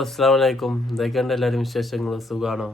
അസ്സാം വലൈക്കും എന്തൊക്കെയുണ്ട് എല്ലാവരും വിശേഷങ്ങൾ സുഖമാണോ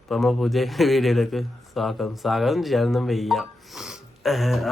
അപ്പം നമ്മൾ പുതിയ വീഡിയോയിലേക്ക് സ്വാഗതം. സ്വാഗതം ചെയ്യാനൊന്നും വെയ്യ.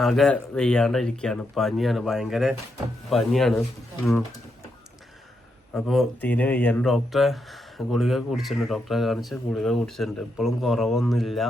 ആകെ വെയ്യാണ്ട് ഇരിക്കുകയാണ് പനിയാണ്. ഭയങ്കര പനിയാണ്. അപ്പോൾ തീരെ വെയ്യാണ് ഡോക്ടറെ ഗുളിക കുടിച്ചിട്ടുണ്ട്. ഡോക്ടറെ കാണിച്ച് ഗുളിക കുടിച്ചിട്ടുണ്ട്. ഇപ്പോഴും കുറവൊന്നുമില്ല.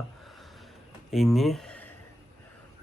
ഇനി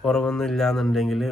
കുറവൊന്നുമില്ല എന്നുണ്ടെങ്കിൽ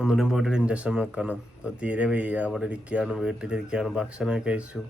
ഒന്നുകൂടി പോയിട്ട് ഇഞ്ചക്ഷൻ വെക്കണം. അപ്പോൾ തീരെ വെയ്യ. അവിടെ ഇരിക്കുകയാണ് വീട്ടിലിരിക്കുകയാണ് ഭക്ഷണമൊക്കെ കഴിച്ചു.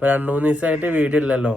ഇപ്പൊ രണ്ടു മൂന്ന് ദിവസമായിട്ട് വീഡിയോ ഇല്ലല്ലോ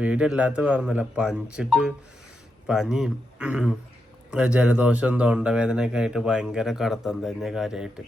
വീഡിയോ ഇല്ലാത്ത പറഞ്ഞല്ല. പനിച്ചിട്ട് പനിയും ജലദോഷം തൊണ്ടവേദനയൊക്കെ ആയിട്ട് ഭയങ്കര കടത്തം തന്നെ കാര്യമായിട്ട്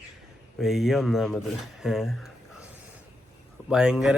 വെയ്യ ഒന്നാമത്. ഭയങ്കര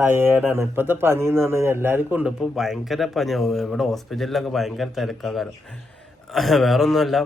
ടയേർഡാണ് ഇപ്പോഴത്തെ പനി എന്ന് പറഞ്ഞു കഴിഞ്ഞാൽ എല്ലാവർക്കും ഉണ്ട്. ഇപ്പോൾ ഭയങ്കര പനിയാവും ഇവിടെ ഹോസ്പിറ്റലിലൊക്കെ ഭയങ്കര തിരക്കാകാരം വേറെ ഒന്നുമല്ല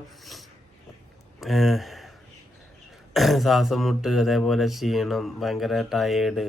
ശ്വാസം മുട്ട് അതേപോലെ ക്ഷീണം ഭയങ്കര ടയേർഡ്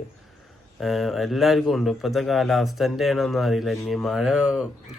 എല്ലാവർക്കും ഉണ്ട്. ഇപ്പോഴത്തെ കാലാവസ്ഥന്റെ ആണോന്നും അറിയില്ല. ഇനി മഴ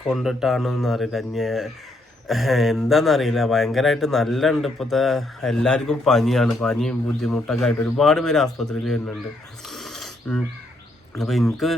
കൊണ്ടിട്ടാണോന്നും അറിയില്ല. ഇനി എന്താണെന്നറിയില്ല ഭയങ്കരമായിട്ട് നല്ല ഉണ്ട് ഇപ്പോഴത്തെ എല്ലാവർക്കും പനിയാണ്. പനിയും ബുദ്ധിമുട്ടൊക്കെ ആയിട്ട് ഒരുപാട് പേര് ആസ്പത്രിയിൽ വരുന്നുണ്ട്. അപ്പോൾ അപ്പൊ എനിക്ക്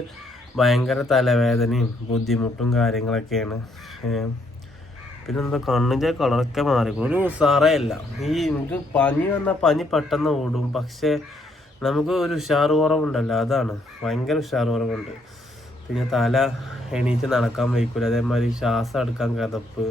ഭയങ്കര തലവേദനയും ബുദ്ധിമുട്ടും കാര്യങ്ങളൊക്കെയാണ്. പിന്നെന്താ കണ്ണിന്റെ കളറൊക്കെ മാറി. ഒരു ഉസാറേ അല്ല ഈ എനിക്ക് പനി വന്നാൽ പനി പെട്ടെന്ന് ഓടും. പക്ഷെ നമുക്ക് ഒരു ഉഷാറ് കുറവുണ്ടല്ലോ അതാണ്. ഭയങ്കര ഉഷാറ് കുറവുണ്ട് പിന്നെ തല എണീറ്റ് നടക്കാൻ വയ്ക്കൂല. അതേമാതിരി ശ്വാസം എടുക്കാൻ കഥപ്പ്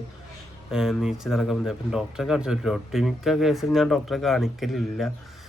നീച്ച് നടക്കാൻ പറ്റില്ല പിന്നെ ഡോക്ടറെ കാണിച്ചു ഒട്ടുമിക്ക കേസിൽ ഞാൻ ഡോക്ടറെ കാണിക്കലില്ല.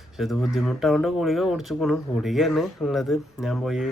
പക്ഷെ ഇത് ബുദ്ധിമുട്ടാവുകൊണ്ട് ഗുളിക കുടിച്ചുകൊണ്ടു ഗുളിക തന്നെ ഉള്ളത്. ഞാൻ പോയി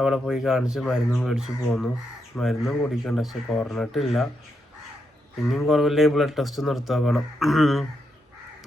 അവിടെ പോയി കാണിച്ച് മരുന്നും മേടിച്ച് പോന്നു. മരുന്നും കുടിക്കണ്ട. പക്ഷെ കുറഞ്ഞിട്ടില്ല ഇനിയും കുറവില്ലേ ബ്ലഡ് ടെസ്റ്റ് നിർത്തി നോക്കണം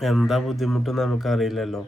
എന്താ ബുദ്ധിമുട്ട് നമുക്കറിയില്ലല്ലോ.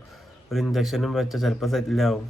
ഒരു ഇഞ്ചക്ഷനും വെച്ച ചിലപ്പോൾ സെറ്റിലാവും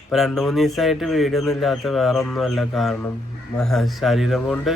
ഇപ്പൊ രണ്ടു മൂന്ന് ദിവസമായിട്ട് വീഡിയോ ഒന്നും ഇല്ലാത്ത വേറെ ഒന്നുമല്ല കാരണം ശരീരം കൊണ്ട്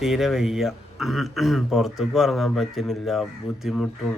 തീരെ വയ്യ. പുറത്തേക്കും ഇറങ്ങാൻ പറ്റുന്നില്ല. ബുദ്ധിമുട്ടും.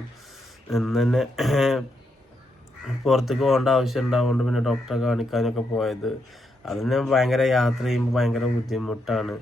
എന്ന് തന്നെ പുറത്തേക്ക് പോകേണ്ട ആവശ്യം ഉണ്ടാവുകൊണ്ട് പിന്നെ ഡോക്ടറെ കാണിക്കാനൊക്കെ പോയത്. അതിന് ഭയങ്കര യാത്ര ചെയ്യുമ്പോൾ ഭയങ്കര ബുദ്ധിമുട്ടാണ്.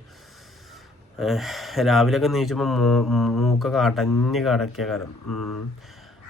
രാവിലെയൊക്കെ നീച്ചുമ്പോൾ മൂക്കൊക്കെ അടഞ്ഞ് കടക്കിയ കാരം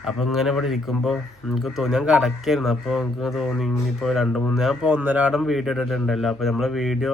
അപ്പോൾ ഇങ്ങനെ ഇവിടെ ഇരിക്കുമ്പോൾ എനിക്ക് തോന്നി ഞാൻ കടക്കായിരുന്നു. അപ്പോൾ എനിക്ക് തോന്നി ഇനിയിപ്പോൾ രണ്ട് മൂന്ന് ഞാൻ ഇപ്പോൾ ഒന്നരാടം വീഡിയോ ഇട്ടിട്ടുണ്ടല്ലോ. അപ്പോൾ നമ്മളെ വീഡിയോ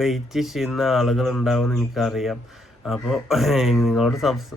വെയിറ്റ് ചെയ്യുന്ന ആളുകൾ ഉണ്ടാവുമെന്ന് എനിക്കറിയാം. അപ്പോൾ നിങ്ങളോട് സംസ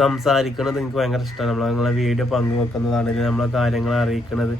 സംസാരിക്കണത് എനിക്ക് ഭയങ്കര ഇഷ്ടമാണ് നമ്മൾ നിങ്ങളെ വീഡിയോ പങ്കുവെക്കുന്നതാണെങ്കിലും നമ്മളെ കാര്യങ്ങൾ അറിയിക്കണത്.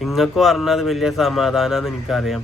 നിങ്ങൾക്ക് പറഞ്ഞത് വലിയ സമാധാനമാണെന്ന് എനിക്കറിയാം.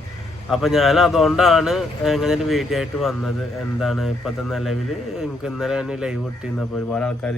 അപ്പൊ ഞാൻ അതുകൊണ്ടാണ് എങ്ങനെ വീഡിയോ ആയിട്ട് വന്നത്. എന്താണ് ഇപ്പോഴത്തെ നിലവിൽ എനിക്ക് ഇന്നലെ തന്നെ ലൈവ് ഇട്ടിരുന്നു. അപ്പോൾ ഒരുപാട് ആൾക്കാർ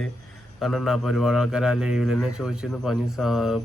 കണ്ടിട്ടുണ്ട് അപ്പോൾ ഒരുപാട് ആൾക്കാർ ആ ലൈവിൽ തന്നെ ചോദിച്ചിരുന്നു. പനി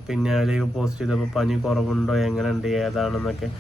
പിന്നെ ലൈവ് പോസ്റ്റ് ചെയ്തപ്പോൾ പനി കുറവുണ്ടോ? എങ്ങനെയുണ്ട്? ഏതാണെന്നൊക്കെ.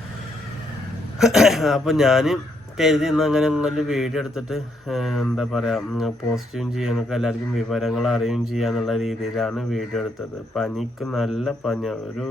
അപ്പൊ ഞാൻ കരുതി ഇന്ന് അങ്ങനെ ഒരു വീഡിയോ എടുത്തിട്ട് എന്താ പറയാ പോസ്റ്റും ചെയ്യാൻ നിങ്ങൾക്ക് എല്ലാവർക്കും വിവരങ്ങൾ അറിയുകയും ചെയ്യാന്നുള്ള രീതിയിലാണ് വീഡിയോ എടുത്തത്. പനിക്ക് നല്ല പനി ഒരു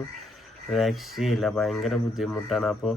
രക്ഷയില്ല. ഭയങ്കര ബുദ്ധിമുട്ടാണ്. അപ്പോൾ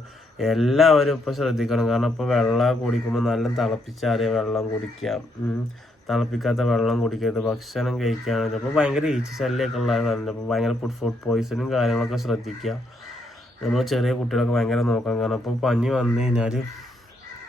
എല്ലാവരും ഇപ്പോൾ ശ്രദ്ധിക്കണം. കാരണം ഇപ്പോൾ വെള്ളം കുടിക്കുമ്പോൾ നല്ല തിളപ്പിച്ചാറിയ വെള്ളം കുടിക്കുക ഉം. തിളപ്പിക്കാത്ത വെള്ളം കുടിക്കരുത്. ഭക്ഷണം കഴിക്കുകയാണെങ്കിൽ അപ്പോൾ ഭയങ്കര ഈച്ച ശല്യമൊക്കെ ഉള്ളതാണ് അപ്പോൾ ഭയങ്കര ഫുഡ് ഫുഡ് പോയിസണും കാര്യങ്ങളൊക്കെ ശ്രദ്ധിക്കുക. നമ്മൾ ചെറിയ കുട്ടികളൊക്കെ ഭയങ്കര നോക്കണം. കാരണം അപ്പോൾ പനി വന്നു കഴിഞ്ഞാൽ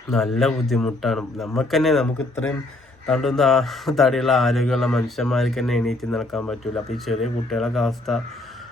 നല്ല ബുദ്ധിമുട്ടാണ്. നമുക്ക് തന്നെ നമുക്ക് ഇത്രയും തണ്ടും തടിയുള്ള ആരോഗ്യമുള്ള മനുഷ്യന്മാർക്ക് തന്നെ എണീറ്റ് നടക്കാൻ പറ്റൂല. അപ്പോൾ ഈ ചെറിയ കുട്ടികളൊക്കെ അവസ്ഥ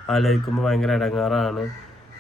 ആലോചിക്കുമ്പോൾ ഭയങ്കര ഇടങ്ങാറാണ്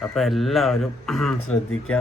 അപ്പോൾ എല്ലാവരും ശ്രദ്ധിക്കുക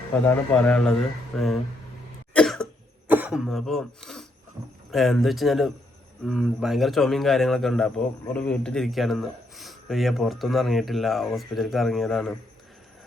അപ്പം അതാണ് പറയാനുള്ളത്. അപ്പോൾ എന്താ വെച്ചാൽ ഭയങ്കര ചുമയും കാര്യങ്ങളൊക്കെ ഉണ്ട്. അപ്പോൾ ഒരു വീട്ടിലിരിക്കുകയാണെന്ന് വയ്യ പുറത്തൊന്നും ഇറങ്ങിയിട്ടില്ല. ഹോസ്പിറ്റലിലേക്ക് ഇറങ്ങിയതാണ്.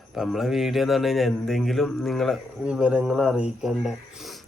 അപ്പം നമ്മളെ വീഡിയോ എന്ന് പറഞ്ഞു കഴിഞ്ഞാൽ എന്തെങ്കിലും നിങ്ങളെ വിവരങ്ങൾ അറിയിക്കേണ്ട?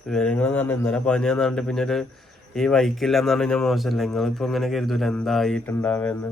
വിവരങ്ങൾ എന്ന് പറഞ്ഞാൽ ഇന്നലെ പനിയാന്ന് പറഞ്ഞിട്ട് പിന്നെ ഒരു ഈ വൈക്കില്ല എന്ന് പറഞ്ഞു കഴിഞ്ഞാൽ മോശമല്ല? നിങ്ങളിപ്പോൾ ഇങ്ങനെ കരുതൂല? എന്തായിട്ടുണ്ടാവുമെന്ന്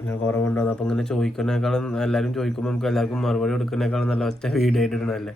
ഇങ്ങനെ കുറവുണ്ടോ അപ്പോൾ ഇങ്ങനെ ചോദിക്കുന്നേക്കാളും എല്ലാവരും ചോദിക്കുമ്പോൾ നമുക്ക് എല്ലാവർക്കും മറുപടി കൊടുക്കുന്നേക്കാളും നല്ല ഒറ്റ വീഡിയോ ഇട്ടിടണല്ലേ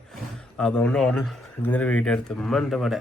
അതുകൊണ്ടാണ് ഇങ്ങനെ വീഡിയോ എടുത്തത് ഉമ്മ ഉണ്ട് ഇവിടെ?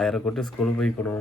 അയറക്കുട്ടി സ്കൂളിൽ പോയിക്കണു.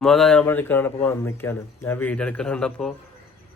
ഉമ്മ അതാ ഞാൻ ഇവിടെ എടുക്കണം അപ്പോൾ വന്നിക്കാണ്. ഞാൻ വീഡിയോ എടുക്കണപ്പോ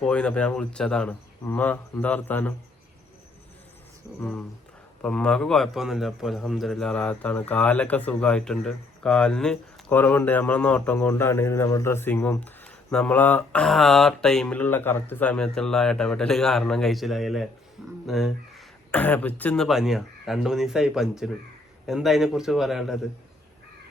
പോയി അപ്പോൾ ഞാൻ വിളിച്ചതാണ് ഉമ്മ എന്താ വർത്താനം. അപ്പൊ ഉമ്മക്ക് കുഴപ്പമൊന്നുമില്ല. അപ്പൊ അലഹമില്ല റാത്താണ് കാലൊക്കെ സുഖമായിട്ടുണ്ട്. കാലിന് കുറവുണ്ട്. നമ്മളെ നോട്ടം കൊണ്ടാണ്. നമ്മുടെ ഡ്രസ്സിങ്ങും നമ്മളെ ആ ടൈമിലുള്ള കറക്റ്റ് സമയത്തുള്ള ഇടപെടൽ കാരണം കഴിച്ചില്ലായല്ലേ പിച്ചിന്ന് പനിയാ. രണ്ടു മൂന്ന് ദിവസമായി പനിച്ചിന്. എന്താ അതിനെ കുറിച്ച് പറയാനുള്ളത്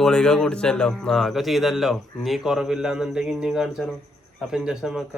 ഗുളിക കുടിച്ചല്ലോ. ആകെ ചെയ്തല്ലോ. ഇനി കുറവില്ലാന്നുണ്ടെങ്കിൽ ഇനിയും കാണിച്ചാലോ അപ്പൊ ഇഞ്ചക്ഷൻ വെക്ക.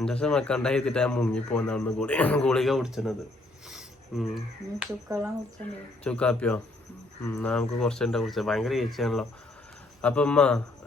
ഇഞ്ചക്ഷൻ വെക്കണ്ട ചെയ്തിട്ട് ഞാൻ മുങ്ങി പോകുന്ന ഗുളി ഗുളിക കുടിച്ചത് ചുക്കാപ്പിയോ? നമുക്ക് കുറച്ചുണ്ട് കുറിച്ച് ഭയങ്കര ചേച്ചിയാണല്ലോ അപ്പൊ ഉമ്മ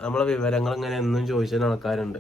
നമ്മളെ വിവരങ്ങൾ ഇങ്ങനെ എന്നും ചോദിച്ച ആൾക്കാരുണ്ട്.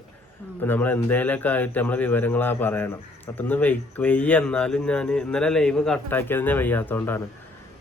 അപ്പൊ നമ്മൾ എന്തേലൊക്കെ ആയിട്ട് നമ്മളെ വിവരങ്ങളാ പറയണം. അപ്പൊ ഇന്ന് വെയ് വെയ്യ എന്നാലും ഞാൻ ഇന്നലെ ലൈവ് കട്ടാക്കിയത് ഞാൻ വെയ്യാത്തോണ്ടാണ്.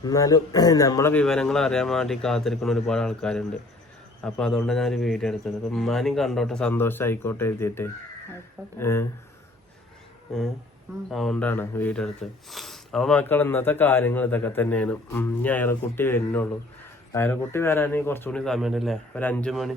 എന്നാലും നമ്മളെ വിവരങ്ങൾ അറിയാൻ വേണ്ടി കാത്തിരിക്കുന്ന ഒരുപാട് ആൾക്കാരുണ്ട്. അപ്പൊ അതുകൊണ്ട് ഞാൻ ഒരു വീഡിയോ എടുത്തത്. അപ്പൊ ഉമ്മാനും കണ്ടോട്ടെ സന്തോഷം ആയിക്കോട്ടെ. എഴുതിയിട്ട് അതുകൊണ്ടാണ് വീഡിയോ എടുത്തത്. അപ്പൊ മക്കൾ ഇന്നത്തെ കാര്യങ്ങൾ ഇതൊക്കെ തന്നെയാണ്. ഇനി അയാളെ കുട്ടി വരുന്നുള്ളൂ അയലക്കുട്ടി വരാൻ കുറച്ചുകൂടി സമയമുണ്ടല്ലേ? ഒരു അഞ്ചു മണി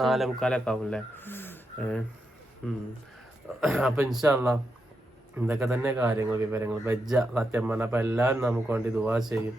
നാലേ മുക്കാലൊക്കെ ആവും അല്ലേ. അപ്പൊ ഇൻഷാല്ല ഇതൊക്കെ തന്നെ കാര്യങ്ങൾ വിവരങ്ങൾ. ബജ്ജ സത്യം പറഞ്ഞ അപ്പൊ എല്ലാവരും നമുക്ക് വേണ്ടി ദുവാ ചെയ്യും.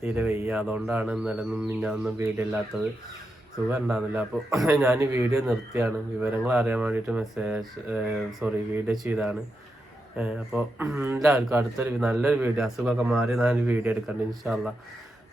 തീരെ വയ്യ. അതുകൊണ്ടാണ് ഇന്നലെ ഒന്നും മിന്നാന്നും വീഡിയോ ഇല്ലാത്തത് സുഖം ഉണ്ടാകുന്നില്ല അപ്പോൾ ഞാൻ ഈ വീഡിയോ നിർത്തിയാണ്. വിവരങ്ങൾ അറിയാൻ വേണ്ടിയിട്ട് മെസ്സേജ് സോറി വീഡിയോ ചെയ്താണ് അപ്പോൾ എല്ലാവർക്കും അടുത്തൊരു നല്ലൊരു വീഡിയോ അസുഖമൊക്കെ മാറി നല്ലൊരു വീഡിയോ എടുക്കണ്ട ഇൻഷാല്ല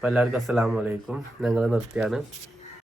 അപ്പോൾ എല്ലാവർക്കും അസ്സാം വലൈക്കും ഞങ്ങൾ നിർത്തിയാണ്.